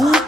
Ooh